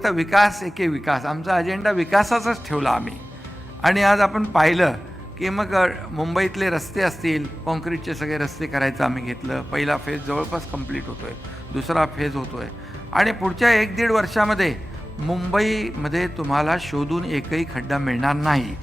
फक्त विकास एके विकास. आमचा अजेंडा विकासाचाच ठेवला आम्ही. आणि आज आपण पाहिलं की मग मुंबईतले रस्ते असतील कॉन्क्रीटचे सगळे रस्ते करायचं आम्ही घेतलं. पहिला फेज जवळपास कंप्लीट होतो आहे दुसरा फेज होतो आहे आणि पुढच्या एक दीड वर्षामध्ये मुंबईमध्ये तुम्हाला शोधून एकही खड्डा मिळणार नाही.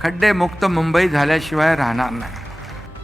खड्डेमुक्त मुंबई झाल्याशिवाय राहणार नाही.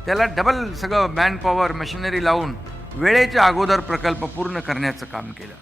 त्याला डबल सगळं मॅनपॉवर मशिनरी लावून वेळेच्या अगोदर प्रकल्प पूर्ण करण्याचं काम केलं.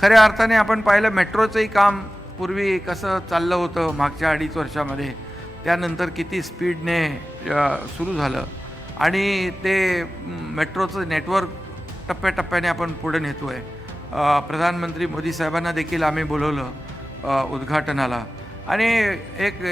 खऱ्या अर्थाने आपण पाहिलं मेट्रोचंही काम पूर्वी कसं चाललं होतं मागच्या अडीच वर्षामध्ये त्यानंतर किती स्पीडने सुरू झालं. आणि ते मेट्रोचं नेटवर्क टप्प्याटप्प्याने आपण पुढे नेतो आहे प्रधानमंत्री मोदी साहेबांना देखील आम्ही बोलवलं उद्घाटनाला. आणि एक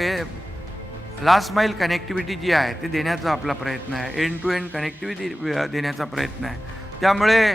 लास्ट माईल कनेक्टिव्हिटी जी आहे ते देण्याचा आपला प्रयत्न आहे. एंड टू एंड कनेक्टिव्हिटी देण्याचा प्रयत्न आहे. त्यामुळे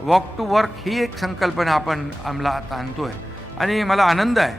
वॉक टू वर्क ही एक संकल्पना आपण अंमलात आणतो आहे आणि मला आनंद आहे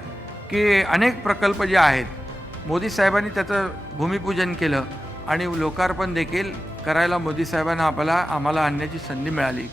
की अनेक प्रकल्प जे आहेत मोदी साहेबांनी त्याचं भूमिपूजन केलं आणि लोकार्पण देखील करायला मोदी साहेबांना आपल्याला आम्हाला आणण्याची संधी मिळाली.